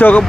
thưa các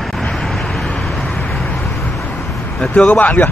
thưa các bạn kìa.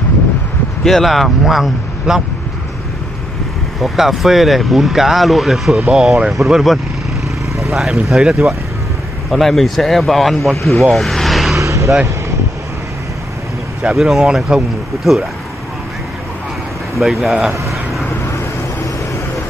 Kia là Hoàng Long. Có cà phê này, bún cá Hà Nội này, phở bò này, vân vân vân. Còn lại mình thấy là như vậy. Hôm nay mình sẽ vào ăn món thử bò. Ở đây. Mình chả biết nó ngon hay không cứ thử đã. Mình là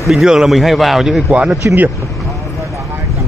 bình thường là mình hay vào những cái quán nó chuyên nghiệp.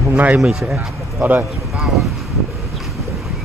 Hôm nay mình sẽ vào đây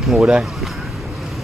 ngồi đây.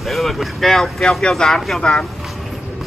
Đấy là mình keo keo keo dán keo dán.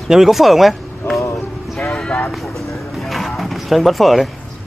Nhà mình có phở không em? Ờ keo dán của mình đấy là keo dán. Cho anh bắt phở đây.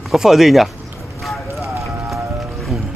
Có phở gì nhỉ?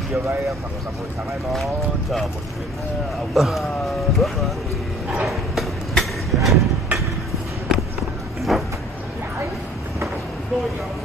Chiều nay khoảng tầm buổi sáng nay có chở một chuyến ờ, ống Ờ. ờ, nước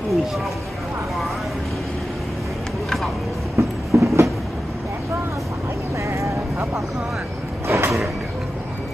thì có phở nhưng mà phở bò kho à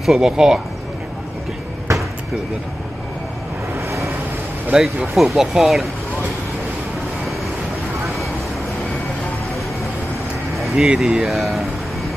phở bò kho à? Ok thử luôn. Ở đây chỉ có phở bò kho này. Ghi thì à,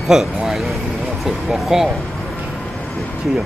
phở ngoài thôi, nhưng nó là phở bò kho. Để chia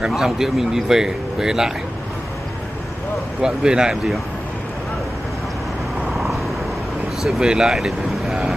ăn xong thì mình đi về về lại. Các bạn về lại làm gì không? Sẽ về lại để mình à,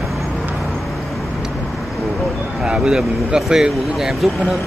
à bây giờ mình uống cà phê uống cái nhà em giúp hơn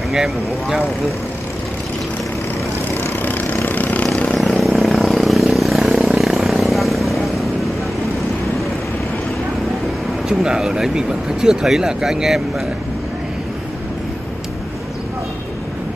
anh em ủng hộ nhau hơn chung là ở đấy mình vẫn chưa thấy là các anh em à,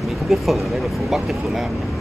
mình không biết phở ở đây là phở bắc hay phở nam nhỉ?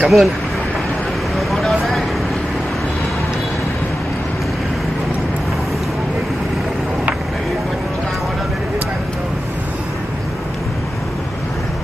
Cảm ơn.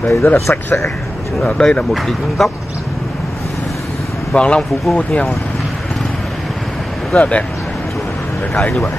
Đây rất là sạch sẽ. Chứ là đây là một cái góc Hoàng Long Phú Quốc Hotel rất là đẹp. Để khái như vậy.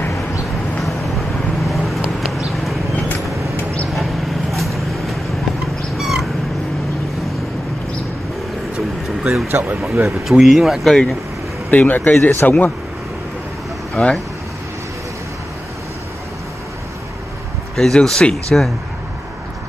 Cây trong chậu này, mọi người phải chú ý những loại cây nhé. Tìm loại cây dễ sống á đấy. Cây dương sỉ chứ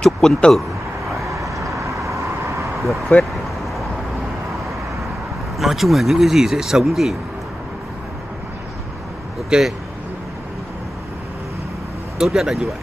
trúc quân tử. Được phết. Nói chung là những cái gì dễ sống thì ok. Tốt nhất là như vậy.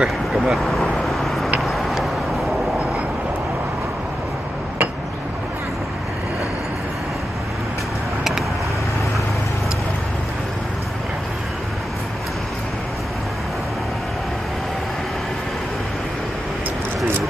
Ok cảm ơn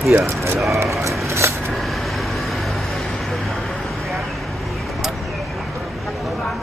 thìa à? đấy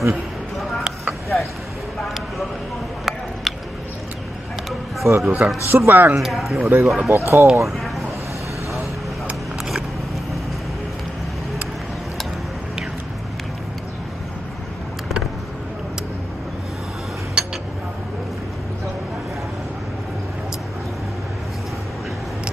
Ừ phở kiểu dạng sút vàng. Nhưng ở đây gọi là bò kho.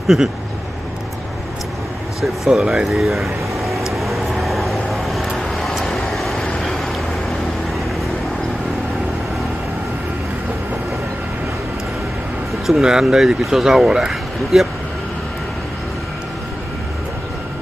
Sợi phở này thì à, chung là ăn đây thì cứ cho rau vào đã tính tiếp.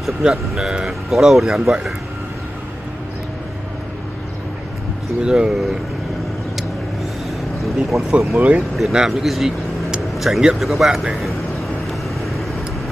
Chấp nhận có đâu thì ăn vậy này. Chứ bây giờ, mình đi quán phở mới để làm những cái gì trải nghiệm cho các bạn này.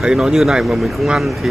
Thấy nó như này mà mình không ăn thì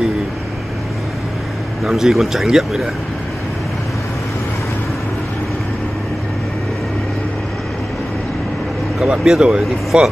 làm gì còn trải nghiệm vậy nữa. Các bạn biết rồi thì phở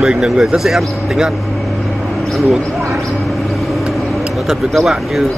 mình là người rất dễ ăn, tính ăn. Ăn uống. Nói thật với các bạn như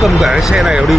cầm cả cái xe này vào đi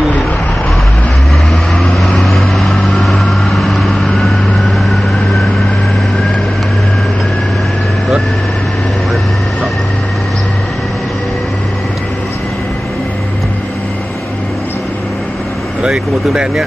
đây, không có tương đen nhé.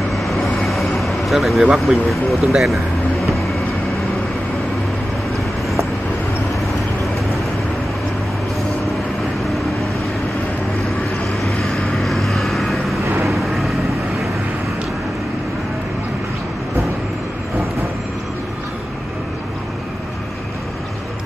Chắc là người bắc mình không có tương đen này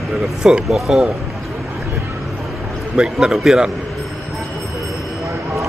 Đây là phở bò kho. Mình lần đầu tiên ăn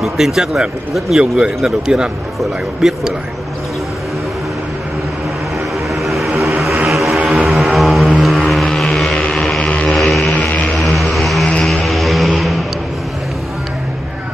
mình tin chắc là cũng rất nhiều người lần đầu tiên ăn cái phở này và biết phở này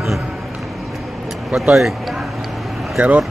Ừ. Khoai tây Cà rốt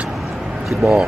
Thịt bò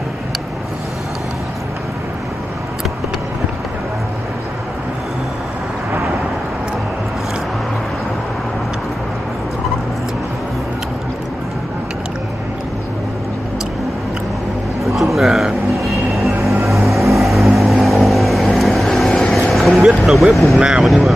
đầu bếp vùng nào nhưng mà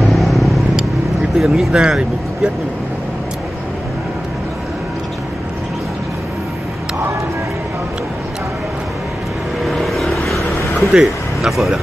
cái tiền nghĩ ra thì mình không biết nhưng mà không thể. Là phở được.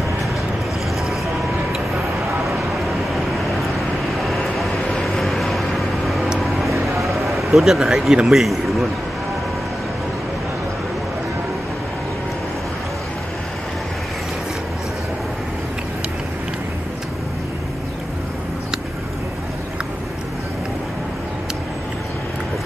Tốt nhất là hãy ghi là mì đúng không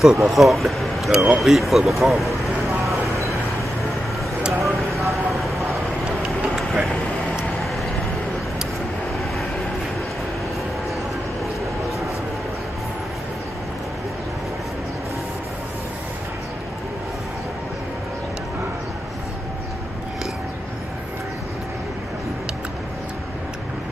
phở bò kho để, ở họ đi phở bò kho Đây.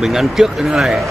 mình ăn trước cái này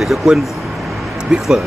để cho quên vị phở. Ấy.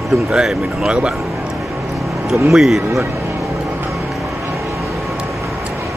Nói chung cái này, mình đã nói các bạn. Giống mì đúng không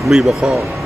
mì bò kho.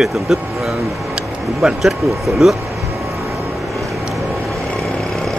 Để thưởng thức. Vâng, đúng bản chất của phở nước.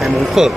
Hay món phở.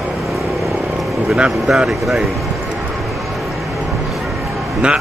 Của Việt Nam chúng ta thì cái này nạ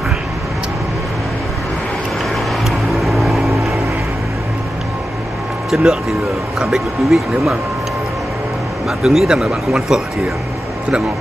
chất lượng thì ờ, khẳng định với quý vị. Nếu mà bạn cứ nghĩ rằng là bạn không ăn phở thì ờ, rất là ngon.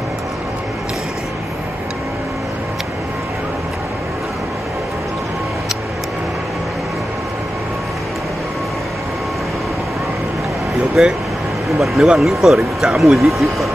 Ok. Nhưng mà nếu bạn nghĩ phở thì chả mùi gì chứ phở.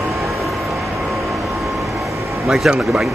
May chăng là cái bánh.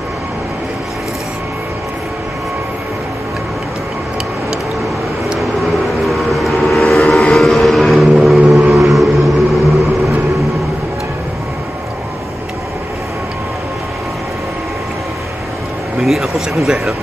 Mình nghĩ là không sẽ không rẻ đâu.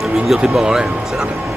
Tại vì nhiều thịt bò này sẽ đắt đấy.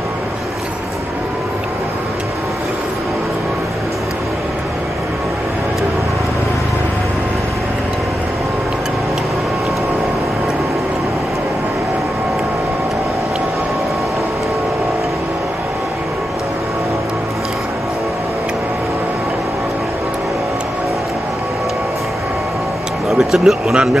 về chất lượng món ăn nhé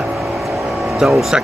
rau sạch,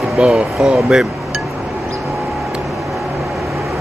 thịt bò kho mềm.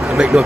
Khẳng định luôn.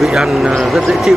Vị ăn à, rất dễ chịu.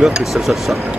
Nước thì sật sật sật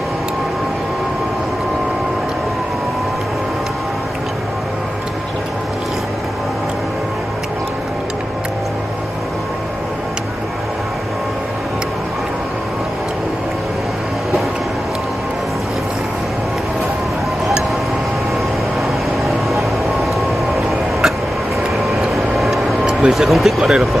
mình sẽ không thích gọi đây là phở.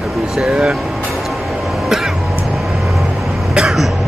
Tại vì sẽ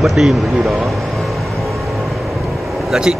mất đi một cái gì đó. Giá trị.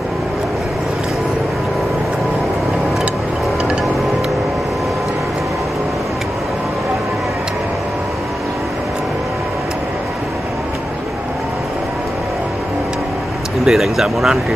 Để đánh giá món ăn thì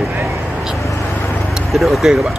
chất lượng ok các bạn.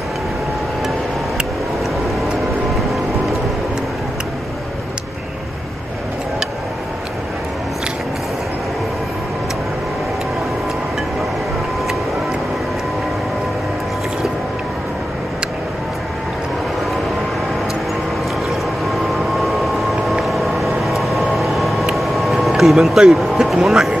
Kỳ miền Tây thích món này.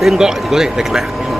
Tên gọi thì có thể lệch lạc, nhưng mà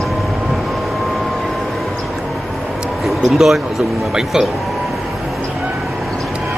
thì cũng đúng thôi, họ dùng bánh phở.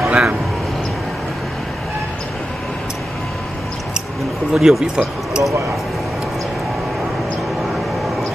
Họ làm. Nhưng mà không có nhiều vị phở.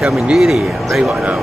Theo mình nghĩ thì đây gọi là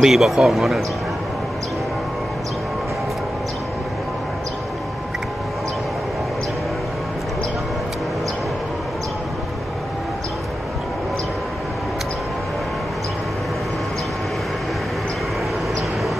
mì bò kho ngon hơn.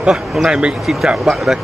Vâng, hôm nay mình xin chào các bạn ở đây.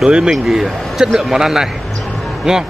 Đối với mình thì chất lượng món ăn này ngon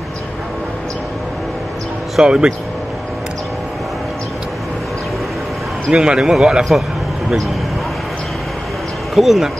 So với mình. Nhưng mà nếu mà gọi là phở thì mình không ưng lắm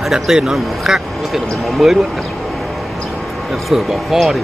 Hãy đặt tên nó là một món khác, có thể là một món mới luôn. Phở bỏ kho thì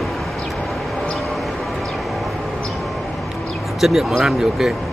chất lượng món ăn thì ok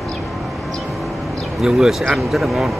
nhiều người sẽ ăn rất là ngon.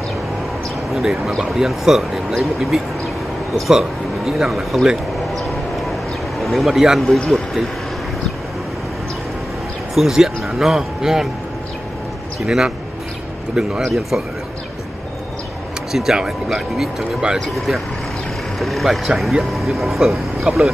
Nhưng để mà bảo đi ăn phở, để lấy một cái vị của phở thì mình nghĩ rằng là không lên còn nếu mà đi ăn với một cái phương diện là no, ngon, thì nên ăn. Chứ đừng nói là đi ăn phở được. Xin chào hẹn gặp lại quý vị trong những bài chuyện tiếp theo. Trong những bài trải nghiệm, những món phở khắp nơi.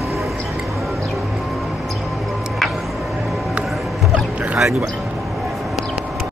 Đại khái như vậy.